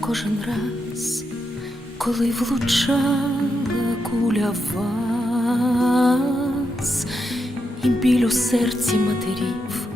кожен раз, коли влучала куля вас і біль у серці матерів,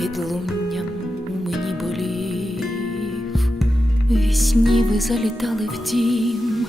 відлунням у мені болів, вісні ви залітали в дім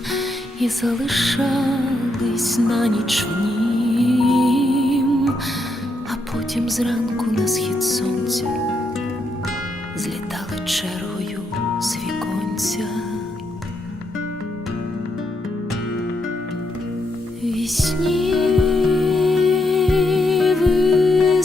і залишались на ніч в нім, а потім зранку на схід сон.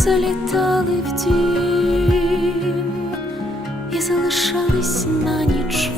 Залітали в дім і залишались на ніч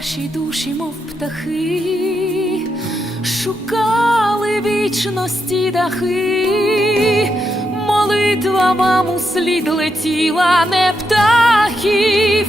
Ваші душі, мов птахи, шукали вічності дахи, молитва маму слід летіла, не птахів,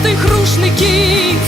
квітчастих рушників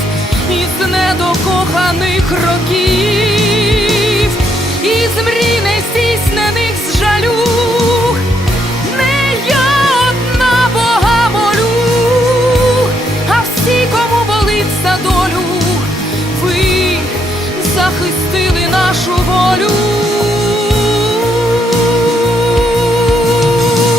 із недокоханих років,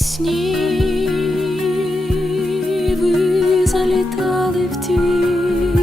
Вісні ви залітали в дім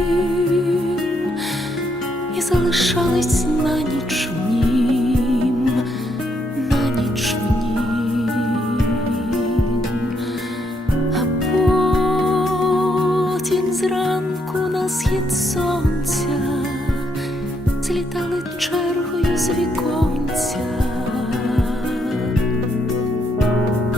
і залишались на ніч на ніч а потім зранку на схід сонця злітали чергою з віконця.